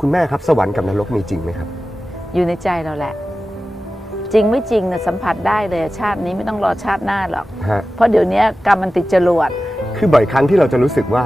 คุณแม่ครับสวรรค์กับนรกมีจริงไหมครับ อยู่ในใจเราแหละ จริงไม่จริงนะสัมผัสได้เลยชาตินี้ไม่ต้องรอชาติหน้าหรอก ฮะ เพราะเดี๋ยวนี้กรรมมันติดจรวด คือบ่อยครั้งที่เราจะรู้สึกว่า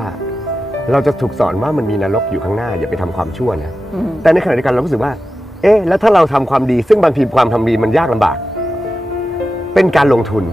เราจะถูกสอนว่ามันมีนรกอยู่ข้างหน้าอย่าไปทำความชั่วนะ อืมแต่ในขณะเดียวกันเรารู้สึกว่า เอ๊ะ แล้วถ้าเราทำความดี ซึ่งบางทีความทำดีมันยากลำบาก เป็นการลงทุน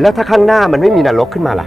แล้วถ้าข้างหน้ามันไม่มีนรกขึ้นมาล่ะ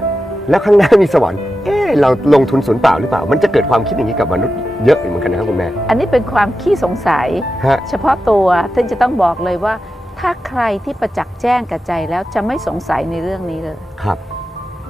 แล้วข้างหน้ามีสวรรค์ เอ๊ะ เราลงทุนศูนย์เปล่าหรือเปล่า มันจะเกิดความคิดอย่างนี้กับมนุษย์เยอะเหมือนกันนะครับคุณแม่ อันนี้เป็นความขี้สงสัย ฮะ เฉพาะตัวท่านจะต้องบอกเลยว่า ถ้าใครที่ประจักษ์แจ้งกับใจแล้วจะไม่สงสัยในเรื่องนี้เลยครับ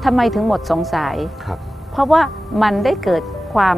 ทำไมถึงหมดสงสัย ครับ เพราะว่ามันได้เกิดความ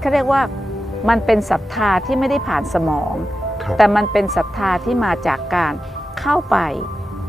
เขาเรียกว่ามันเป็นศรัทธาที่ไม่ได้ผ่านสมอง ครับ แต่มันเป็นศรัทธาที่มาจากการเข้าไป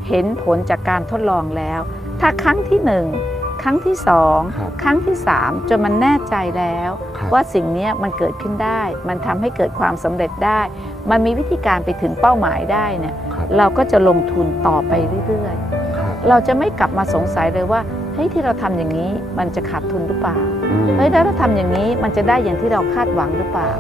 เห็นผลจากการทดลองแล้ว ถ้าครั้งที่หนึ่งค รั้งที่สองครับครั้งที่สามจนมันแน่ใจแล้ว ครับ ว่าสิ่งเนี้ยมันเกิดขึ้นได้ มันทำให้เกิดความสำเร็จได้ มันมีวิธีการไปถึงเป้าหมายได้เนี่ยครับเราก็จะลงทุนต่อไปเรื่อยครับๆ เราจะไม่กลับมาสงสัยเลยว่าเฮ้ยที่เราทำอย่างนี้มันจะขาดทุนหรือเปล่าอืม เฮ้ยแล้วถ้าทำอย่างนี้มันจะได้อย่างที่เราคาดหวังหรือเปล่า